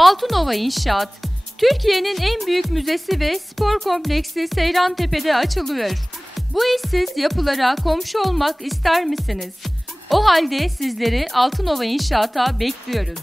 Altınova İnşaat Türkiye'nin en büyük müzesi ve spor kompleksi Seyrantepe'de açılıyor. Bu işsiz yapılara komşu olmak ister misiniz? O halde sizleri Altınova İnşaat'a bekliyoruz.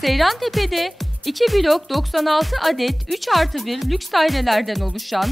Seyrantepe'de 2 blok 96 adet 3 artı 1 lüks dairelerden oluşan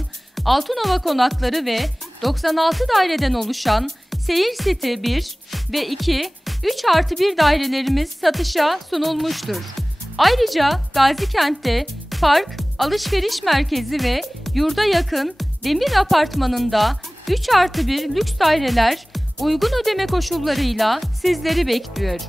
Altınova konakları ve 96 daireden oluşan Seyir Site 1 ve 2, 3 artı 1 dairelerimiz satışa sunulmuştur. Ayrıca Gazi Kent'te park, alışveriş merkezi ve yurda yakın Demir Apartmanı'nda 3 artı 1 lüks daireler uygun ödeme koşullarıyla sizleri bekliyor.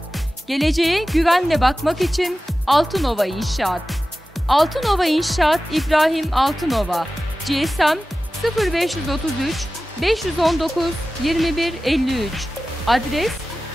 Geleceğe güvenle bakmak için Altınova İnşaat. Altınova İnşaat İbrahim Altınova. GSM 0533 519 21 53. Adres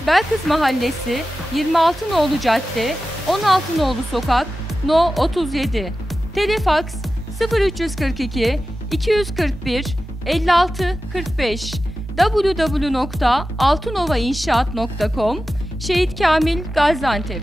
Belkıs Mahallesi 26 Nolu Cadde 16 Nolu Sokak No 37. Telefaks 0342 241 56 45 www.altunovainşaat.com Şehit Kamil Gaziantep